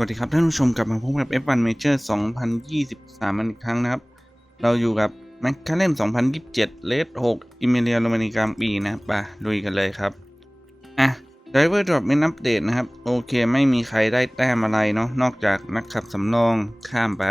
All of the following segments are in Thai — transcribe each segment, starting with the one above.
วัสดีครับท่านผู้ชมกลับมาพบกับ F1 Major 2023 มันอีกครั้งนะครับ เราอยู่กับ m c l a r e n 2027 Red 6 i m e l i a Romagna Grand Prix นะครับไปลุยกันเลยครับ อะ Driver Drop เป็นอัปเดตนะครับ โอเคไม่มีใครได้แต้มอะไรเนาะนอกจากนักขับสำรองข้ามไป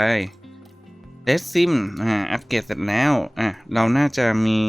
d e s Sim อ่าอัปเกรดเสร็จแล้วอะเราน่าจะมี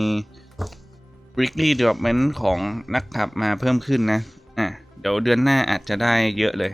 Weekly Development ของนักขับมาเพิ่มขึ้นนะอะเดี๋ยวเดือนหน้าอาจจะได้เยอะเลย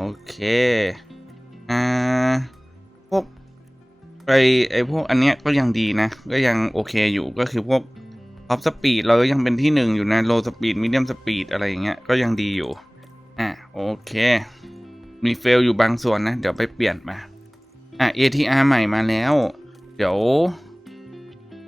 โอเค อ่า พวกไอไอพวกอันเนี้ยก็ยังดีนะ ก็ยังโอเคอยู่ก็คือพวกท็อปสปีดเราก็ยังเป็นที่หนึ่งอยู่นะโลสปีดมีเดียมสปีดอะไรอย่างเงี้ยก็ยังดีอยู่ อะโอเค มีเฟลอยู่บางส่วนนะ เดี๋ยวไปเปลี่ยนมา อะ ATR ใหม่มาแล้ว เดี๋ยว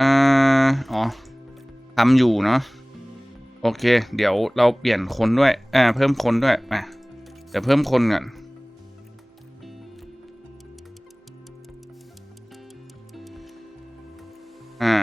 อ่าอ๋อทำอยู่เนาะโอเค เดี๋ยวเราเปลี่ยนคนด้วย อ่า เพิ่มคนด้วยอะ เดี๋ยวเพิ่มคนก่อนอ่า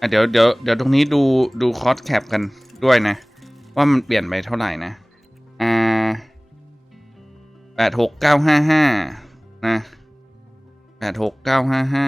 อะเดี๋ยวเดี๋ยวเดี๋ยวตรงนี้ดูดูคอสแคปกันด้วยนะ ว่ามันเปลี่ยนไปเท่าไหร่นะ อ่าแปดหกเก้าห้าห้านะแปดหกเก้าห้าห้า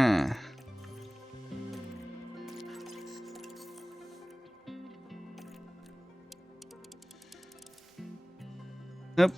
ฮึบ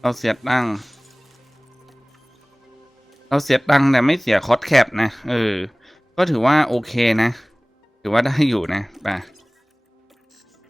เราเสียตังเราเสียตังแต่ไม่เสียคอสแคปนะ เออ ก็ถือว่าโอเคนะ ถือว่าได้อยู่นะป่ะ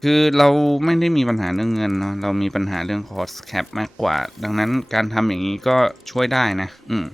คือเราไม่ได้มีปัญหาเรื่องเงินเนาะเรามีปัญหาเรื่องคอสแคปมากกว่า ดังนั้นการทำอย่างนี้ก็ช่วยได้นะ อืม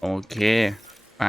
โอเค ไป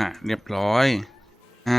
อะ เรียบร้อย อ่า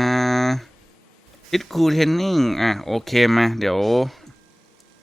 ฟิตคูเทนนิ่งอะ โอเคมา เดี๋ยว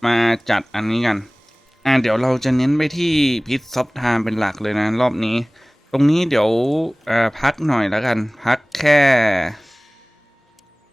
มาจัดอันนี้กัน อ่าเดี๋ยวเราจะเน้นไปที่พิทซอฟไทม์เป็นหลักเลยนะ รอบนี้ ตรงนี้เดี๋ยวอ่าพักหน่อยแล้วกัน พักแค่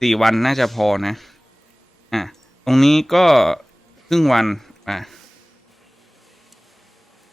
สี่วันน่าจะพอนะ อะ ตรงนี้ก็ครึ่งวัน อะ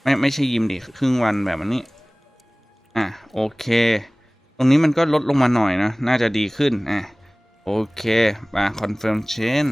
ไม่ไม่ใช่ยิมดิ ครึ่งวันแบบนี้ อะ โอเค ตรงนี้มันก็ลดลงมาหน่อยนะ น่าจะดีขึ้น อะ โอเค มา confirm chain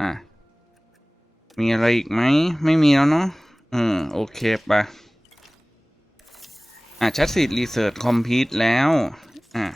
อะ มีอะไรอีกไหม ไม่มีแล้วเนาะ อืม โอเคไปะอะชัดสิทธิ์รีเสิร์ชคอมพิวต์แล้ว อะ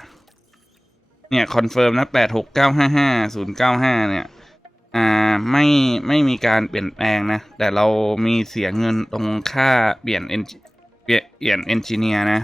เนี่ยคอนเฟิร์มนะแปดหกเก้าห้าห้าศูนย์เก้าห้าเนี่ย อ่า ไม่ ไม่มีการเปลี่ยนแปลงนะ แต่เรามีเสียเงินตรงค่าเปลี่ยนเอเปลี่ยนเปลี่ยนเอนจิเนียร์นะ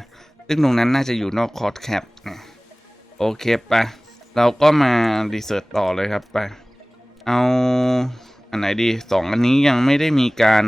ซึ่งตรงนั้นน่าจะอยู่นอกคอร์สแคปโอเคไปะเราก็มารีเสิร์ชต่อเลยครับไป เอาอันไหนดีสองอันนี้ยังไม่ได้มีการ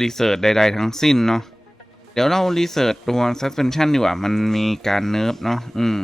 รีเสิร์ชใด ๆ ทั้งสิ้นเนาะเดี๋ยวเรารีเสิร์ชตัว suspension ดีกว่า มันมีการเนิร์ฟเนาะอืม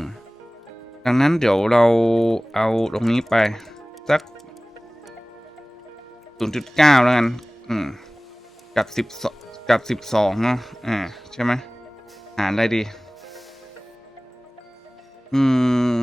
ดังนั้นเดี๋ยวเราเอาตรงนี้ไป สัก 0.9 แล้วกัน อืม กับ 10 กับ 12 เนาะอ่า ใช่ไหม หารอะไรดี อืม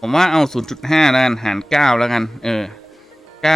ผมว่าเอา 0.5 แล้วกัน หาร 9 แล้วกัน เออ 9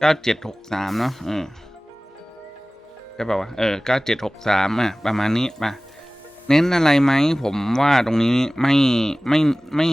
9763 เนาะเออใช่ป่าวะเออ 9763 อะ ประมาณนี้ป่ะ เน้นอะไรไหม ผมว่าตรงนี้ไม่ไม่ไม่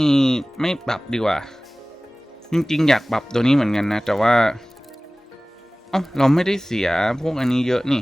ไม่ปรับดีกว่า จริง ๆ อยากปรับตัวนี้เหมือนกันนะ แต่ว่า เอ้าเราไม่ได้เสียพวกอันนี้เยอะนี่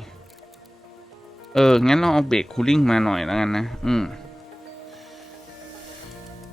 เออ งั้นเราเอาเบรกคูลิ่งมาหน่อยแล้วกันนะ อืม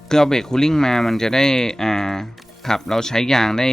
คือเอาเบรกคูลิ่งมามันจะได้ อ่า ขับเราใช้ยางได้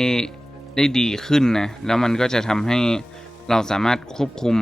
ได้ดีขึ้นนะ แล้วมันก็จะทำให้เราสามารถควบคุม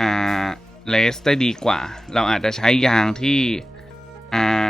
อ่า เลสได้ดีกว่า เราอาจจะใช้ยางที่ อ่า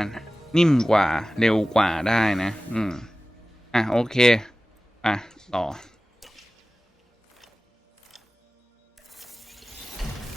นิ่มกว่า เร็วกว่าได้นะ อืม อะ โอเค อะ ต่อ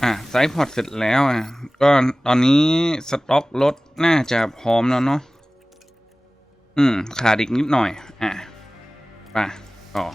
อะไซส์พอร์ตเสร็จแล้วอะก็ตอนนี้สต็อกรถน่าจะพร้อมแล้วเนาะอืม ขาดอีกนิดหน่อย อะไปต่อ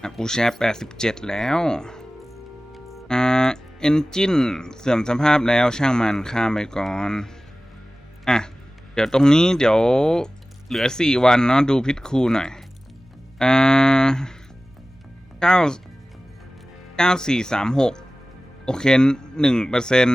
อะปูแชร์แปดสิบเจ็ดแล้ว อ่า เอนจินเสื่อมสภาพแล้วช่างมันข้ามไปก่อน อะ เดี๋ยวตรงนี้เดี๋ยวเหลือสี่วันเนาะดูพิษคูหน่อย อ่าเก้า ก้าสี่สามหกโอเคหนึ่งเปอร์เซ็น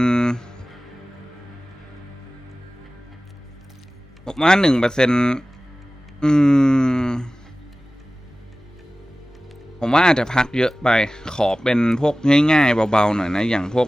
ผมว่าหนึ่งเปอร์เซ็นอืม ผมว่าอาจจะพักเยอะไป ขอเป็นพวกง่ายๆ เบาๆ หน่อยนะ อย่างพวก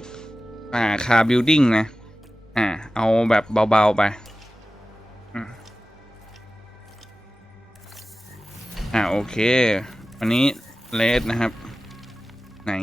อ่า คาบิลดิ้งนะ อ่า เอาแบบเบา ๆ ไป อ่า โอเค วันนี้เลสนะครับ ไหน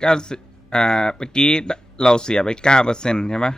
เก้าสิอ่าเมื่อกี้เราเสียไปเก้าเปอร์เซ็นใช่ปะ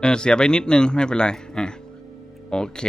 เออเสียไปนิดนึงไม่เป็นไรอ่าโอเค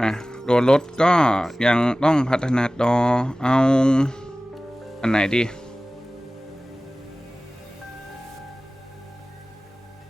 อะตัวรถก็ยังต้องพัฒนาต่อเอาอันไหนดี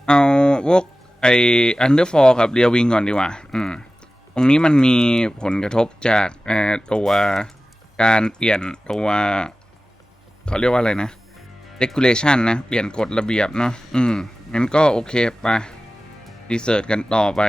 เอาพวกไออันเดอร์ฟอร์กับเรียวิงก่อนดีกว่า อืม ตรงนี้มันมีผลกระทบจากตัวการเปลี่ยนตัว เขาเรียกว่าอะไรนะ regulation นะ เปลี่ยนกฎระเบียบเนาะอืมงั้นก็โอเคไปรีเสิร์ชกันต่อไป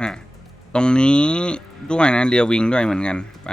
อะตรงนี้ด้วยนะเรียวิงด้วยเหมือนกันไป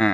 อ่า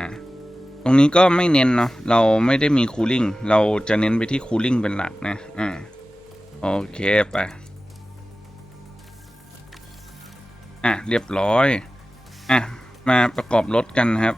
ตรงนี้ก็ไม่เน้นเนาะเราไม่ได้มีคูลิ่งเราจะเน้นไปที่คูลิ่งเป็นหลักนะ อ่า โอเคไป อะเรียบร้อยอะมาประกอบรถกันนะครับ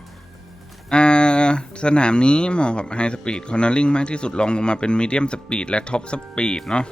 อ่าสนามนี้เหมาะกับไฮสปีดคอนเนอร์ลิงมากที่สุดลองลงมาเป็นมีเดียมสปีดและท็อปสปีดเนาะ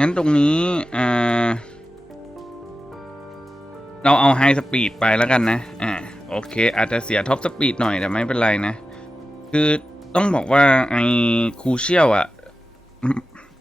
งั้นตรงนี้อ่าเราเอาไฮสปีดไปแล้วกันนะ อ่า โอเค อาจจะเสียท็อปสปีดหน่อยแต่ไม่เป็นไรนะ คือต้องบอกว่าไอ้คูเชียลอะม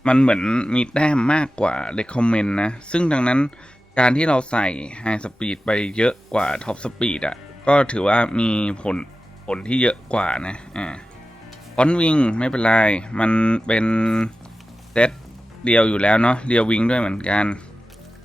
มันเหมือนมีแต้มมากกว่า recommend นะ ซึ่งดังนั้น การที่เราใส่ไฮสปีดไปเยอะกว่าท็อปสปีดอะ ก็ถือว่ามีผลผลที่เยอะกว่านะอ่าฟอนวิงไม่เป็นไร มันเป็นเซตเดียวอยู่แล้วเนาะเรียววิงด้วยเหมือนกัน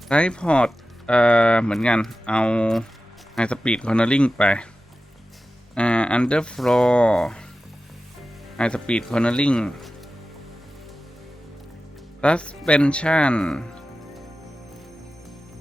ไ i พอร์ตเอ่อเหมือนกันเอาไฮสปีดคอนเนอร์ลิงไปอ่าอันเดอร์ฟลอร์ไฮสปีดคอนเนอร์ลิงซั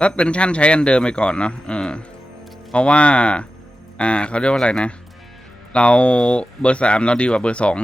สเพนชั่นซัสเพนชั่นใช้อันเดิมไปก่อนเนาะเออเพราะว่า อ่าเขาเรียกว่าอะไรนะ เราเบอร์สามเราดีกว่าเบอร์สอง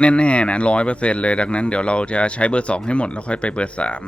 แน่ๆนะร้อยเปอร์เซ็นเลยดังนั้นเดี๋ยวเราจะใช้เบอร์สองให้หมดแล้วค่อยไปเบอร์สาม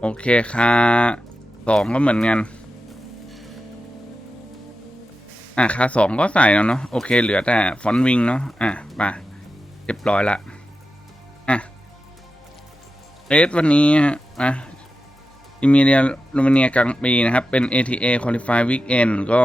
โอเคค่าสองก็เหมือนกัน อะค่าสองก็ใส่แล้วเนาะโอเค เหลือแต่ฟอนต์วิงเนาะอะไปเรียบร้อยละอะเรสวันนี้อะ อิมิเลียโรมาเนียกลางปีนะครับ เป็น ATA Qualify Weekend ก็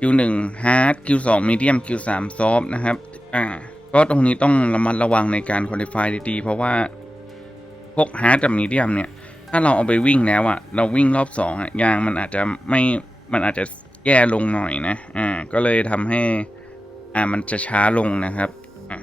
Q1 Hard Q2 Medium Q3 Soft นะครับ อ่า ก็ตรงนี้ต้องระมัดระวังในการ Qualify ดีๆ เพราะว่า พวก Hard กับ Medium เนี่ย ถ้าเราเอาไปวิ่งแล้วอะเราวิ่งรอบสองอะยางมันอาจจะไม่ มันอาจจะแย่ลงหน่อยนะ อ่า ก็เลยทำให้ อ่า มันจะช้าลงนะครับ อ่า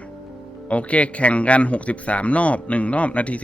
โอเค แข่งกัน 63 รอบ 1 รอบนาที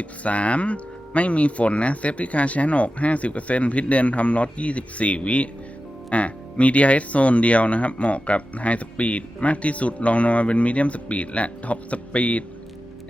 13 ไม่มีฝนนะเซฟตี้คาแชนออก50%พิษเดนทำล็อต24 วิอ่ามี DRS โซนเดียวนะครับ เหมาะกับ High Speed มากที่สุดลองลงมาเป็น Medium Speed และ Top Speed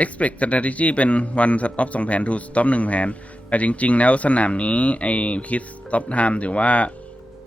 Expect Strategy เป็น One Stop 2แผน Two Stop 1แผน แต่จริง ๆ แล้วสนามนี้ไอ้ Pit Stop Time ถือว่า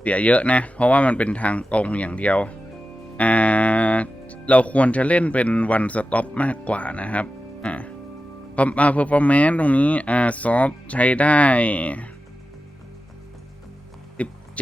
เสียเยอะนะ เพราะว่ามันเป็นทางตรงอย่างเดียว อ่า เราควรจะเล่นเป็น One Stop มากกว่านะครับ อ่า ความอ่า performance ตรงนี้ อ่า ซอฟใช้ได้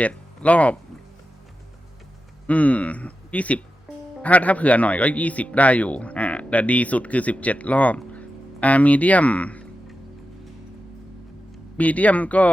17 รอบ อืมยี่สิบถ้าถ้าเผื่อหน่อยก็ยี่สิบได้อยู่ อ่า แต่ดีสุดคือสิบเจ็ดรอบ อ่ามีเดียมมีเดียมก็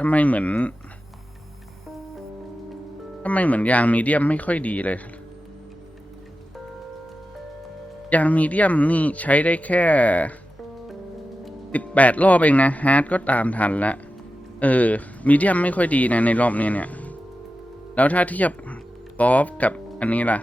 ทำไมเหมือนทำไมเหมือนยางมีเดียมไม่ค่อยดีเลย ยางมีเดียมนี่ใช้ได้แค่สิบแปดรอบเองนะฮาร์ดก็ตามทันละเออมีเดียมไม่ค่อยดีนะในรอบนี้เนี่ย แล้วถ้าเทียบซอฟกับอันนี้ล่ะ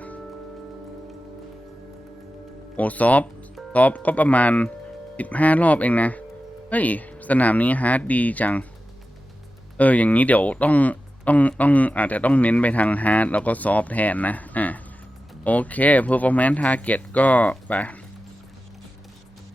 โอซอฟซอฟก็ประมาณสิบห้ารอบเองนะ เฮ้ย สนามนี้ฮาร์ดดีจัง เออ อย่างนี้เดี๋ยวต้องต้องต้องอาจจะต้องเน้นไปทางฮาร์ดแล้วก็ซอฟแทนนะ อะ โอเค performance target ก็ไป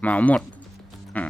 เหมาหมด อ่า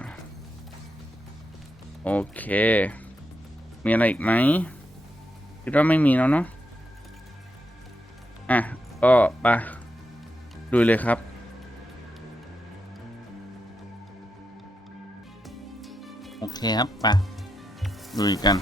โอเค มีอะไรอีกไหมคิดว่าไม่มีแล้วเนาะ อะ ก็ไปดูเลยครับโอเคครับไปดูกัน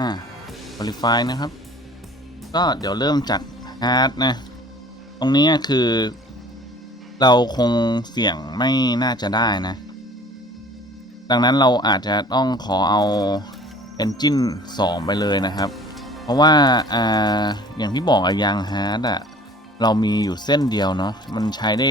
อ่า qualify นะครับ ก็เดี๋ยวเริ่มจาก hard นะ ตรงนี้คือ เราคงเสี่ยงไม่น่าจะได้นะ ดังนั้นเราอาจจะต้องขอเอา Engine 2 ไปเลยนะครับ เพราะว่าอ่าอย่างที่บอกอะยางฮาร์ดอะเรามีอยู่เส้นเดียวเนาะ มันใช้ได้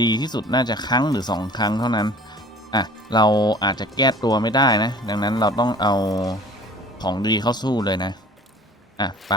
ดีที่สุดน่าจะครั้งหรือ 2 ครั้งเท่านั้น อะ เราอาจจะแก้ตัวไม่ได้นะ ดังนั้นเราต้องเอา ของดีเข้าสู้เลยนะ อะไป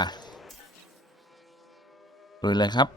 ดูเลยครับ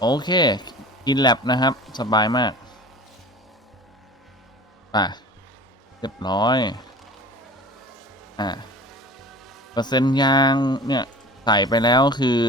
โอเค กินแลบนะครับ สบายมากป่ะเรียบร้อย อะเปอร์เซ็นต์ยางเนี่ย ใส่ไปแล้วคือ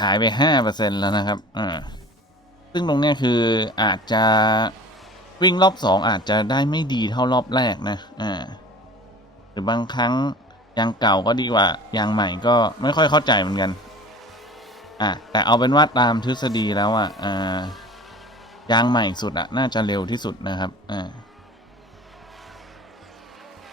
หายไปห้าเปอร์เซ็นแล้วนะครับ อ่า ซึ่งตรงเนี้ยคืออาจจะ วิ่งรอบสองอาจจะได้ไม่ดีเท่ารอบแรกนะ อ่า หรือบางครั้งยางเก่าก็ดีกว่ายางใหม่ก็ไม่ค่อยเข้าใจเหมือนกัน อะ แต่เอาเป็นว่าตามทฤษฎีแล้วอะอ่ายางใหม่สุดอะ น่าจะเร็วที่สุดนะครับ อ่า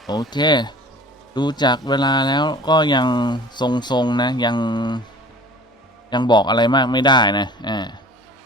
โอเค ดูจากเวลาแล้วก็ยังทรงๆนะ ยัง ยังบอกอะไรมากไม่ได้นะ อ่า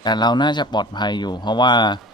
แต่เราน่าจะปลอดภัยอยู่ เพราะว่าอ่า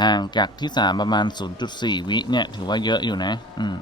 ห่างจากที่สามประมาณ 0.4 วิเนี่ย ถือว่าเยอะอยู่นะ อืม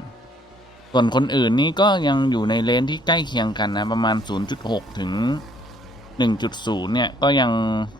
ส่วนคนอื่นนี่ก็ยังอยู่ในเลนที่ใกล้เคียงกันนะ ประมาณ 0.6 ถึง 1.0 เนี่ย ก็ยัง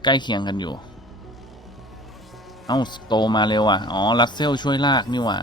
ใกล้เคียงกันอยู่ เอ้าสโตมาเร็วอะ อ๋อรัสเซลช่วยลากนี่ว่า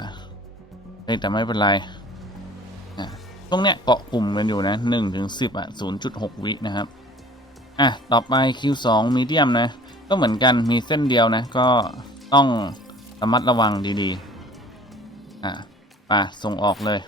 เฮ้แต่ไม่เป็นไรอะตรงเนี้ยเกาะกลุ่มกันอยู่นะ1ถึง10 อะ 0.6 วินะครับ อะ ต่อไป Q2 มีเดียมนะ ก็เหมือนกันมีเส้นเดียวนะก็ ต้องระมัดระวังดีๆ อะไปส่งออกเลย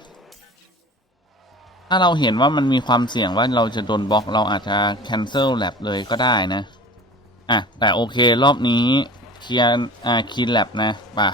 ถ้าเราเห็นว่ามันมีความเสี่ยงว่าเราจะโดนบล็อก เราอาจจะ cancel lab เลยก็ได้นะ อะ แต่โอเครอบนี้เคลียร์อ่าคีนแลบนะป่ะ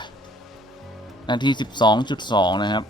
นาทีสิบสองจุดสองนะครับ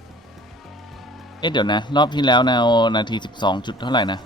เอ๊ะเดี๋ยวนะ รอบที่แล้วแนวนาทีสิบสองจุดเท่าไหร่นะ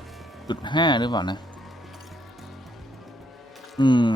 จุดห้าหรือเปล่านะ อืม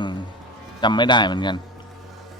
จำไม่ได้เหมือนกัน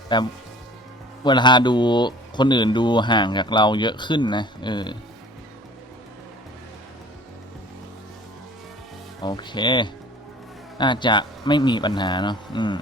แต่เวลาดูคนอื่นดูห่างจากเราเยอะขึ้นนะ เออ โอเค น่าจะไม่มีปัญหาเนาะอืม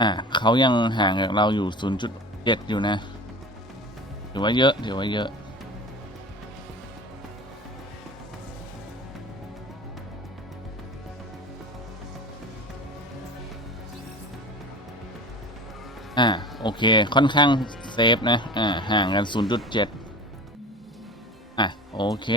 อะเขายังห่างจากเราอยู่ 0.7 อยู่นะ ถือว่าเยอะ ถือว่าเยอะ อ่าโอเคค่อนข้างเซฟนะอ่าห่างกัน 0.7 อะโอเค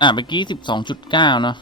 อะเมื่อกี้ 12.9 เนาะ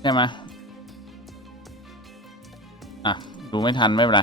ใช่ไหมอะ ดูไม่ทันไม่เป็นไร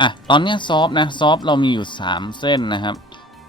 อะ ตอนเนี้ยซอฟนะ ซอฟเรามีอยู่ 3 เส้นนะครับ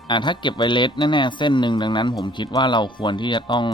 อะ ถ้าเก็บไว้เลสแน่ ๆ เส้นหนึ่งดังนั้น ผมคิดว่าเราควรที่จะต้อง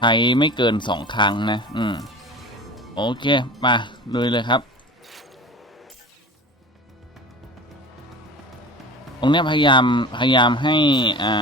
ใช้ไม่เกิน 2 ครั้งนะ อืม โอเคมาลุยเลยครับ ตรงเนี้ยพยายามพยายามให้อ่า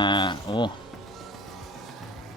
โอ้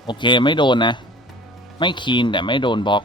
โอเคไม่โดนนะ ไม่คีนแต่ไม่โดนบล็อก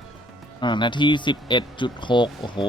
อ่านาทีสิบเอ็ดจุดหกโอ้โห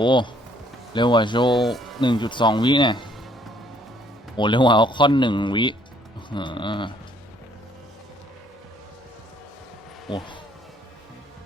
เร็วกว่าโชว์หนึ่งจุดสองวิเนี่ยโอ้เร็วกว่าเอาค่อนหนึ่งวิเออโอ้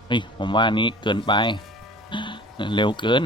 เฮ้ยผมว่านี้เกินไป เร็วเกิน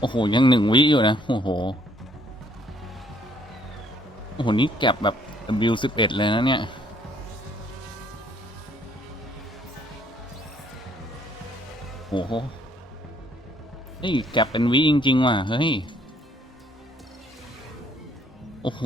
โอ้โห ยังหนึ่งวิอยู่นะ โอ้โห โอ้โห นี่แก็บแบบ W11 เลยนะเนี่ยโอ้โหนี่แก็บเป็นวิจริง ๆ ว่ะ เฮ้ย โอ้โห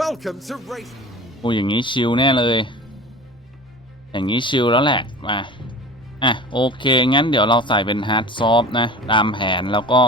Welcome to race. โอ้อย่างนี้ชิลแน่เลย อย่างนี้ชิลแล้วแหละ มา อะโอเค งั้นเดี๋ยวเราใส่เป็นฮาร์ดซอฟนะ ตามแผนแล้วก็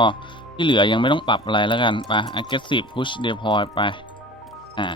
ที่เหลือยังไม่ต้องปรับอะไรแล้วกันไป aggressive push deploy ไปอ่า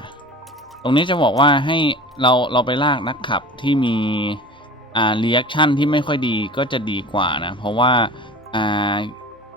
ตรงนี้จะบอกว่าให้เราเราไปลากนักขับที่มีอ่า reaction ที่ไม่ค่อยดีก็จะดีกว่านะ เพราะว่าอ่า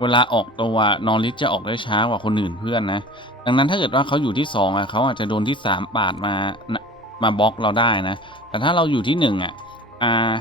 เวลาออกตัวนอริสจะออกได้ช้ากว่าคนอื่นเพื่อนนะ ดังนั้นถ้าเกิดว่าเขาอยู่ที่สองอะเขาอาจจะโดนที่สามปาดมามาบล็อกเราได้นะ แต่ถ้าเราอยู่ที่หนึ่งอะอ่า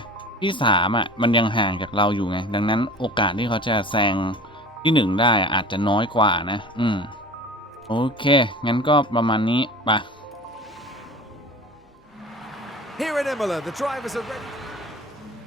ที่สามอะมันยังห่างจากเราอยู่ไง ดังนั้นโอกาสที่เขาจะแซงที่หนึ่งได้อะอาจจะน้อยกว่านะ อืม โอเค งั้นก็ประมาณนี้ไป Here in Imola, the drivers are ready.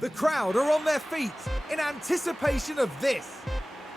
The crowd are on their feet in anticipation of this,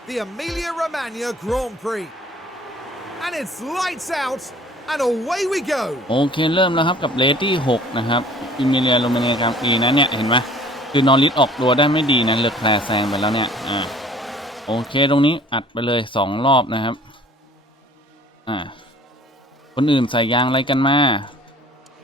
the Emilia Romagna Grand Prix. And it's lights out, and away we go. โอเค เริ่มแล้วครับกับเลสที่6นะครับอิมิเลียโรมาเนียกลางปีนะเนี่ย เห็นไหม คือนอริสออกตัวได้ไม่ดีนะเลือแคลร์แซงไปแล้วเนี่ยอ่าโอเคตรงนี้อัดไปเลย2รอบนะครับ อ่า คนอื่นใส่ยางอะไรกันมา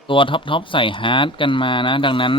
ตัวท็อปท็อปใส่ฮาร์ดกันมานะ ดังนั้น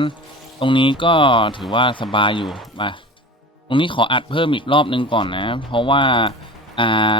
ตรงนี้ก็ถือว่าสบายอยู่มาตรงนี้ขออัดเพิ่มอีกรอบหนึ่งก่อนนะ เพราะว่า อ่า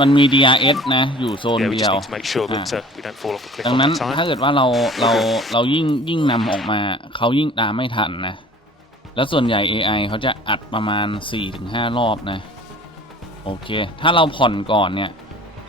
มันมี DRS นะอยู่โซน Yeah, we เดี just ยว need to make sure that uh, we don't fall off a cliff ดัง on นั้น that ถ้า tyre. เกิดว่าเราเราเรายิ่งยิ่งนำออกมาเขายิ่งตามไม่ทันนะ แล้วส่วนใหญ่ AI เขาจะอัดประมาณ 4-5 รอบนะ โอเค ถ้าเราผ่อนก่อนเนี่ย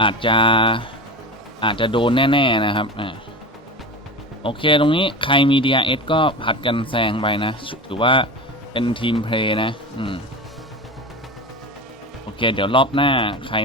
อาจจะอาจจะโดนแน่ ๆ นะครับอ่าโอเค ตรงนี้ใครมี DRS ก็ผัดกันแซงไปนะถือว่าเป็นทีมเพลย์นะ อืม โอเค เดี๋ยวรอบหน้าใคร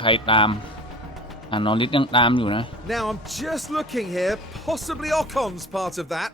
ใครตามอ่านอริสยังตามอยู่นะ Now I'm just looking here, possibly Ocon's part of that.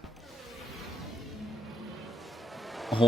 โอ้โห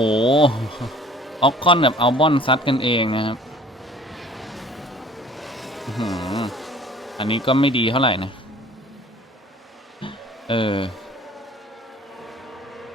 ออกคอนกับอัลบอนซัดกันเองนะครับอื้อหืออันนี้ก็ไม่ดีเท่าไหร่นะ เออ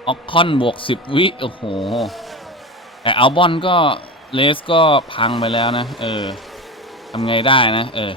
ออกคอนบวกสิบวิ โอ้โห แต่อัลบอนก็เลสก็พังไปแล้วนะ เออ ทำไงได้นะ เออ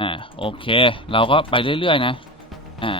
อ่า โอเค เราก็ไปเรื่อย ๆ นะ อ่า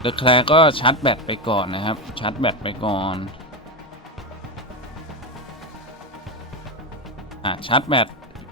เดอะแคลร์ก็ชาร์จแบตไปก่อนนะครับ ชาร์จแบตไปก่อน อ่าชาร์จแบต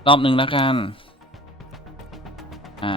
รอบหนึ่งแล้วกัน อ่า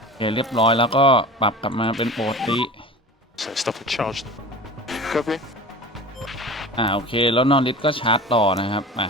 โอเคเรียบร้อยแล้วก็ปรับกลับมาเป็นปกติ So stop and charge. Copy. อ่าโอเค แล้วนอนลิสก็ชาร์จต่อนะครับอะ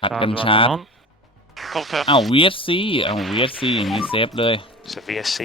ผัดกันชาร์จ Contact. อ้าว VSC อ้าว VSC อย่างนี้เซฟเลย So VSC.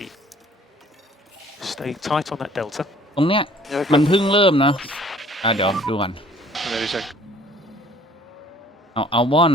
Stay tight on that delta. ตรงเนี้ยมันเพิ่งเริ่มนะ อ่าเดี๋ยวดูกันเอาเอาบอน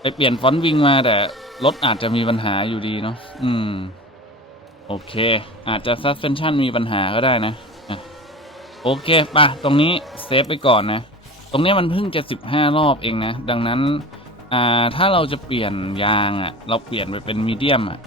ไปเปลี่ยนฟอนต์วิ่งมาแต่รถอาจจะมีปัญหาอยู่ดีเนาะอืม โอเค อาจจะ suspension มีปัญหาก็ได้นะอะ โอเคป่ะตรงนี้เซฟไปก่อนนะ ตรงเนี้ยมันเพิ่งจะสิบห้ารอบเองนะ ดังนั้นอ่าถ้าเราจะเปลี่ยนยางอะ่ะ เราเปลี่ยนไปเป็นมีเดียมอะ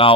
เรา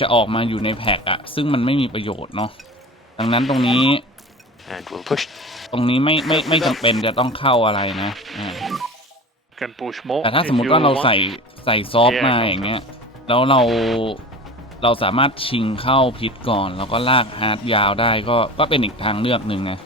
จะออกมาอยู่ในแพ็กอะ ซึ่งมันไม่มีประโยชน์เนาะ ดังนั้นตรงนี้ And we'll push. ตรงนี้ไม่ไม่ไม่จำเป็นจะต้องเข้าอะไรนะอ่า can push more. แต่ถ้า if สมมติ you ว่าเรา want. ใส่ใส่ซอฟต์ Yeah, มาครับอย่างเงี้ย แล้วเรา เราสามารถชิงเข้าพิษก่อน แล้วก็ลากฮาร์ดยาวได้ก็ก็เป็นอีกทางเลือกหนึ่งนะ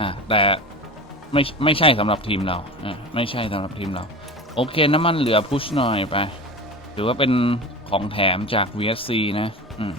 อ่าแต่ไม่ไม่ใช่สำหรับทีมเราอ่าไม่ใช่สำหรับทีมเรา โอเคน้ำมันเหลือพุชหน่อยไปถือว่าเป็นของแถมจาก VSC นะอืม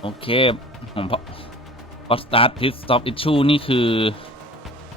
โอเค ผมพอพอ start pit stop issue นี่คือ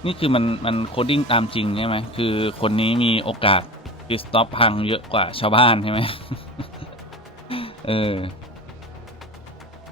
นี่คือมันมันโคดดิ้งตามจริงใช่ไหม คือคนนี้มีโอกาส pit stop พังเยอะกว่าชาวบ้านใช่ไหมเออ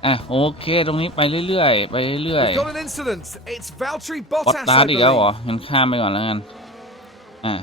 อะโอเค ตรงนี้ไปเรื่อยๆ ไปเรื่อย We've got an incident. It's Valtteri ๆพอ Bottas. สตาร์ท I อีกแล้วเหรอ believe. งั้นข้ามไปก่อนแล้วกันอะ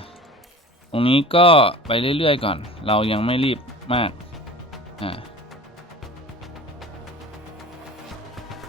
ตรงนี้ก็ไปเรื่อยๆก่อน เรายังไม่รีบมากอะ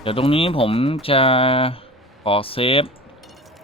เดี๋ยวตรงนี้ผมจะขอเซฟ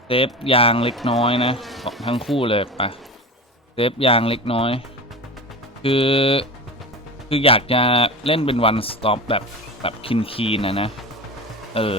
เซฟยางเล็กน้อยนะของทั้งคู่เลยไป เซฟยางเล็กน้อย คือคืออยากจะเล่นเป็นวันสต็อปแบบแบบคินคีนะนะ เออ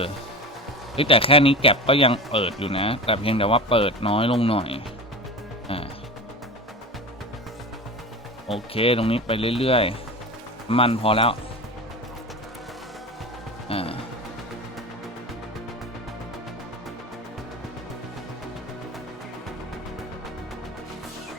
แต่แค่นี้แก็บก็ยังเปิดอยู่นะ แต่เพียงแต่ว่าเปิดน้อยลงหน่อย อ่า โอเค ตรงนี้ไปเรื่อยๆ มันพอแล้ว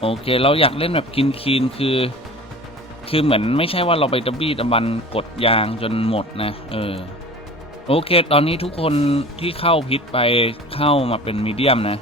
โอเค เราอยากเล่นแบบคินคีนคือ คือเหมือนไม่ใช่ว่าเราไปตะบี้ตะบันกดยางจนหมดนะ เออ โอเค ตอนนี้ทุกคนที่เข้าพิษไปเข้ามาเป็นมีเดียมนะ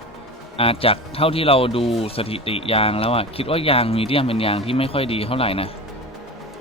อาจากเท่าที่เราดูสถิติยางแล้วอะคิดว่ายางมีเดียมเป็นยางที่ไม่ค่อยดีเท่าไหร่นะ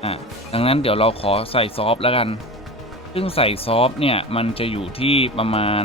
อะดังนั้นเดี๋ยวเราขอใส่ซอฟต์แล้วกัน ซึ่งใส่ซอฟต์เนี่ยมันจะอยู่ที่ประมาณ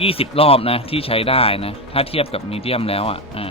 20 รอบนะ ที่ใช้ได้นะ ถ้าเทียบกับมีเดียมแล้วอะอะ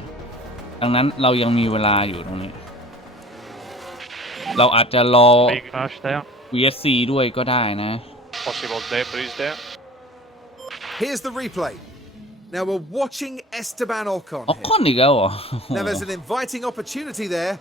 ดังนั้นเรายังมีเวลาอยู่ตรงนี้ เราอาจจะรอ Big crash there. VSC ด้วยก็ได้นะ Possible debris there. Here's the replay. Now we're watching Esteban Ocon ออก here. คอนอีกแล้วเหรอ Now there's an inviting opportunity there,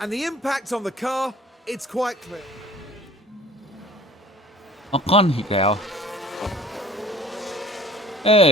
and the impact on the car, it's quite clear. ออกคอนอีกแล้ว เอ้ย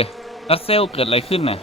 รัสเซลเกิดอะไรขึ้นน่ะ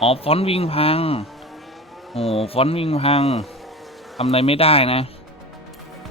อ๋อ ฟอนต์วิงพัง โอ้ฟอนต์วิงพัง ทำอะไรไม่ได้นะ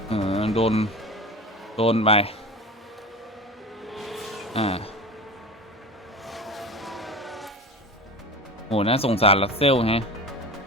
เออโดน โดนไป อ่า โหน่าสงสารรัสเซลฮะ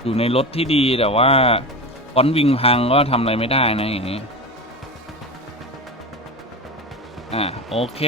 อยู่ในรถที่ดีแต่ว่า ฟอนต์วิงพังก็ทำอะไรไม่ได้นะอย่างนี้ อ่า โอเค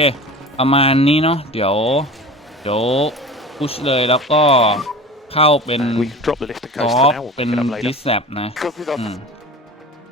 ประมาณนี้เนาะ เดี๋ยว เดี๋ยวพุชเลยแล้วก็เข้าเป็น And we can drop the lift and ซอ coaster ฟ now. We'll เป็น pick it up ดิ later. สแ p นะอืม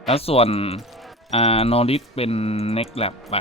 แล้วส่วนอ่านอริสเป็นเน็กแลบไป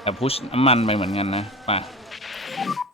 แต่พุชน้ำมันไปเหมือนกันนะไป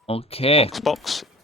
โอเค Box, box.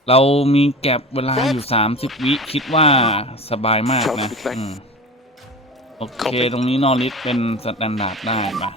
เรามีแก็บเวลาอยู่ 30 วิคิดว่าสบายมากนะอืมโอเค ตรงนี้นอริสเป็นสแตนดาร์ดได้ปะ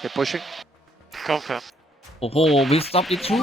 They're pushing. Confirm. โอ้โหวิสต็อปอิชู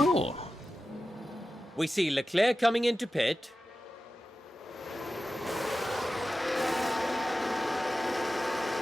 We see Leclerc coming into pit.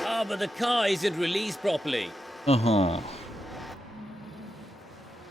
Ah, but the car isn't released properly. โอ้โห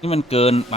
นี่มันเกินไป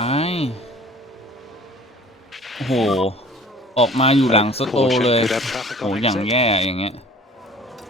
โอ้โห ออกมาอยู่หลังสโตร์เลย Could have traffic โอ้โห on อย่าง exit. แย่อย่างเงี้ย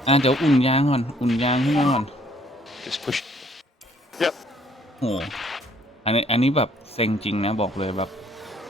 อะเดี๋ยวอุ่นยางก่อน อุ่นยางขึ้นมาก่อน Just push. Yep. โอ้โหอันนี้ อันนี้แบบเซ็งจริงนะบอกเลยแบบ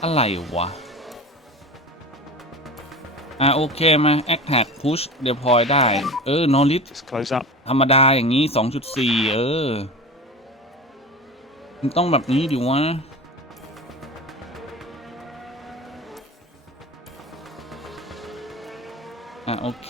อะไรวะ อะโอเคมาแอคแท็กพุชเดพอยได้ เออนอริส Just close up. ธรรมดาอย่างนี้สองจุดสี่เออ มันต้องแบบนี้ดิวะอะโอเค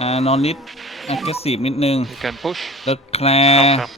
อ่านอริสแอคทีฟนิดนึง You can push. เลอแคลร์ Confirm.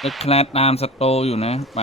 เลอแคลร์ตามสโตอยู่นะไป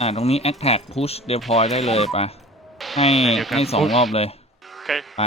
อะตรงนี้แอคแท็กพุชเดพอยได้เลยไป ให้ You can ให้สอง push รอบเลย Okay. ไป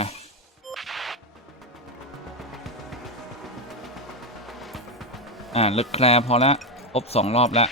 อ่าเลอแคลร์พอละครบสองรอบแล้ว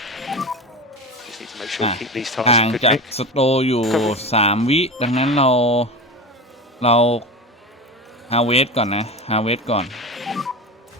Just need to make sure we Ah. keep these tires ห่าง in good จาก nick. สโตอยู่สามวิ ดังนั้นเรา เราฮาเวสก่อนนะฮาเวสก่อน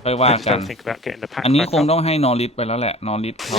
ค่อยว่า Just กัน don't think about getting the pack อันนี้ back คง up. ต้องให้นอริสไปแล้วแหละ นอริสเขา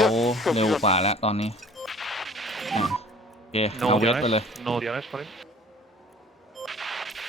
เร็วกว่าแล้วตอนนี้ อะโอเค No ฮาเวสไปเลย DRS. No DRS for him.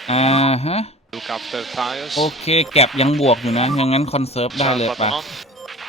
อ่าฮะ Look after tires. โอเค แก็บยังบวกอยู่นะอย่างนั้นคอนเซิร์ฟได้ Start เลย button ปะ on.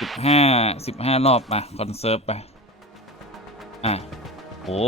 สิบห้าสิบห้ารอบไปคอนเซิร์ฟไป อะโอ้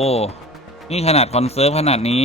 นี่ขนาดคอนเซิร์ฟขนาดนี้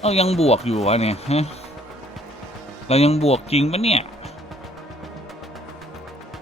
เรายังบวกอยู่วะเนี่ยฮะเรายังบวกจริงปะเนี่ย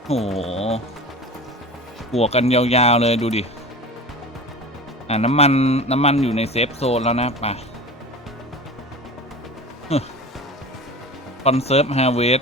โอ้โหบวกกันยาวๆเลยดูดิ อะน้ำมันน้ำมันอยู่ในเซฟโซนแล้วนะไปคอนเซิร์ฟฮาเวส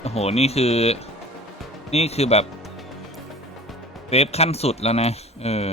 โอ้โห นี่คือ นี่คือแบบเวฟขั้นสุดแล้วนะ เออ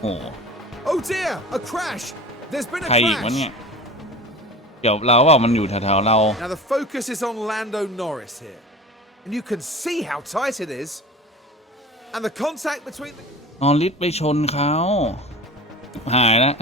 โอ้ Oh dear, a crash! There's been a ใครอีกวะ crash. เนี่ย เดี๋ยวเราว่ามันอยู่แถวๆเรา Now the focus is on Lando Norris here. And you can see how tight it is. And the contact between the นอนลิสไปชนเขาหายแล้ว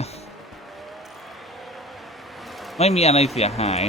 ไม่มีอะไรเสียหาย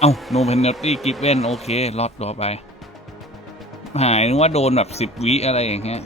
เอ้า no penalty given โอเครอดตัวไป หายนึกว่าโดนแบบสิบวิอะไรอย่างเงี้ย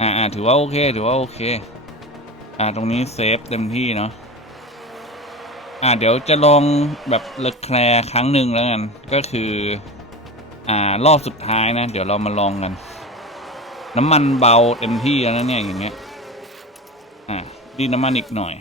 อ่าอ่าถือว่าโอเค ถือว่าโอเค อ่า ตรงนี้เซฟเต็มที่เนาะ อ่าเดี๋ยวจะลองแบบเลแคลร์ครั้งหนึ่งแล้วกัน ก็คือ อ่ารอบสุดท้ายนะ เดี๋ยวเรามาลองกัน น้ำมันเบาเต็มที่แล้วนะเนี่ยอย่างเงี้ย อ่าดีน้ำมันอีกหน่อย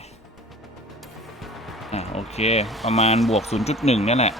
อ่าโอเค ประมาณบวก 0.1นี่แหละ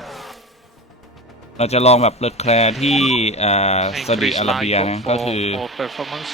เราจะลองแบบเลแคลร์ที่อ่าซาอุดิ Increase อาระเบีย line นะ for, ก็คือ for performance.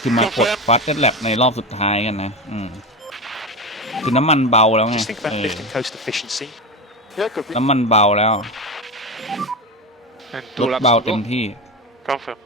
คือมากดฟัดเต็ดแลบในรอบสุดท้ายกันนะ อืม คือน้ำมันเบาแล้วไง Just think about เออ lifting coast efficiency. Yeah, copy. น้ำมันเบาแล้ว And ร two ถ laps เบา to เต็ม go. ที่ Confirm.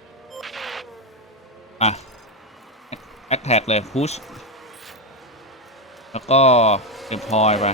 อะแอคแท็กเลยพุชแล้วก็เดพอยไป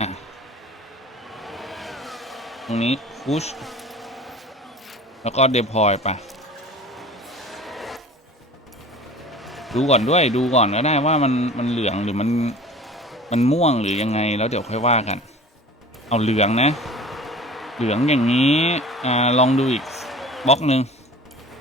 อะตรงนี้พุชแล้วก็เดพอยไป ดูก่อนด้วยดูก่อนก็ได้ว่ามันมันเหลืองหรือมันมันม่วงหรือยังไงแล้วเดี๋ยวค่อยว่ากัน เอาเหลืองนะ เหลืองอย่างนี้อ่าลองดูอีกบล็อกหนึ่ง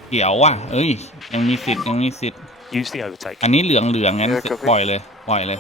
เขียวว่ะเอ้ย ยังมีสิทธิ์ยังมีสิทธิ์ Use the overtake. อันนี้เหลืองเหลืองงั้นเออครับพี่ปล่อยเลย ปล่อยเลย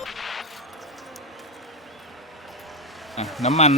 อะน้ำมัน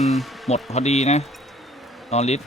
หมดพอดีนะนอริส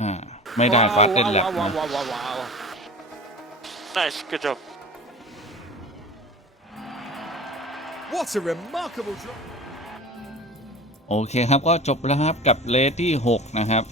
อ่า ไม่ได้ฟาสเต้นแลบนะ Nice, good job. What a remarkable drive. โอเคครับก็จบแล้วครับกับเลสที่ 6 นะครับ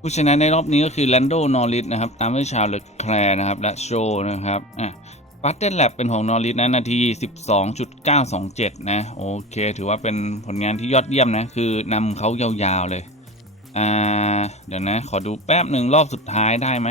ผู้ชนะในรอบนี้ก็คือแลนโดนอริสนะครับ ตามด้วยชาร์ลเลแคลร์นะครับ และโชนะครับอะฟัตเต้นแลบเป็นของนอริสนะนาที 12.927 นะ โอเค ถือว่าเป็นผลงานที่ยอดเยี่ยมนะ คือนำเขายาวๆเลย อ่า เดี๋ยวนะ ขอดูแป๊บหนึ่งรอบสุดท้ายได้ไหม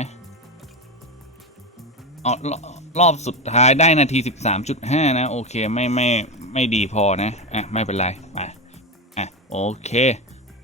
อ๋อรอบรอบสุดท้ายได้นาที13.5นะ โอเค ไม่ ไม่ ไม่ดีพอนะ อะ ไม่เป็นไรไปอะ โอเค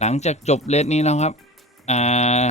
หลังจากจบเลสนี้แล้วครับ อ่า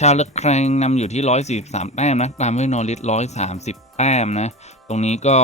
ชาร์ลแครงนำอยู่ที่143แต้มนะ ตามด้วยนอริส130แต้มนะ ตรงนี้ก็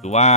ถือว่า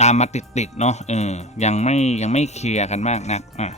ตามมาติดๆเนาะเออยังไม่ยังไม่เคลียร์กันมากนักอะ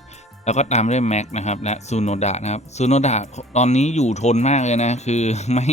แล้วก็ตามด้วยแม็กนะครับและซูโนดะนะครับซูโนดะตอนนี้อยู่ทนมากเลยนะ คือไม่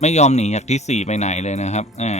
ไม่ยอมหนีจากที่ 4 ไปไหนเลยนะครับอ่า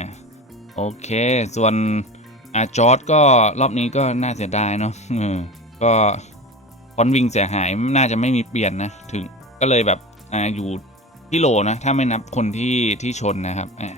โอเค ส่วนอาจอร์ดก็รอบนี้ก็น่าเสียดายเนาะเออก็ฟอนวิงเสียหายน่าจะไม่มีเปลี่ยนนะ ถึงก็เลยแบบอ่าอยู่ที่โหลนะ ถ้าไม่นับคนที่ที่ชนนะครับอ่า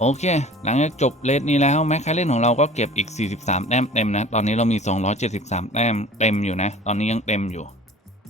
โอเค หลังจากจบเลสนี้แล้วแม็กคาเล่นของเราก็เก็บอีก 43 แต้มเต็มนะ ตอนนี้เรามี 273 แต้มเต็มอยู่นะ ตอนนี้ยังเต็มอยู่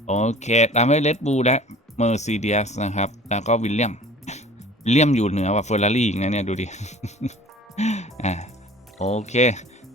โอเค ตามด้วยเลดบูและเมอร์ซีเดียสนะครับ แล้วก็วิลเลียม วิลเลียมอยู่เหนือกว่าเฟอร์รารี่อีกนะเนี่ย ดูดิ อ่า โอเค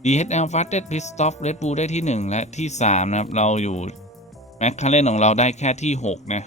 DHL Fastest Pit Stop Red Bull ได้ที่ 1 และที่ 3 นะครับ เราอยู่ m c l a r e n ของเราได้แค่ที่ 6 นะ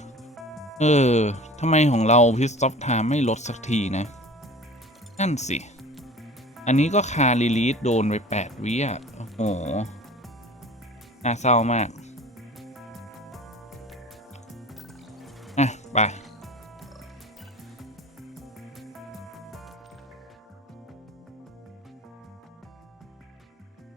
เออทำไมของเรา Pit Stop Time ไม่ลดสักทีนะ นั่นสิ อันนี้ก็คารีลีสโดนไป8วิอะ โอ้โห น่าเศร้ามาก อะ ไป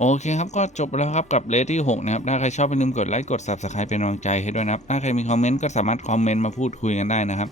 โอเคครับ ก็จบแล้วครับกับเลที่ 6 นะครับ ถ้าใครชอบอย่าลืมกดไลค์ กด Subscribe เป็นกำลังใจให้ด้วยนะครับ ถ้าใครมีคอมเมนต์ก็สามารถคอมเมนต์มาพูดคุยกันได้นะครับ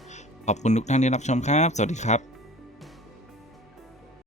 ขอบคุณทุกท่านที่รับชมครับ สวัสดีครับ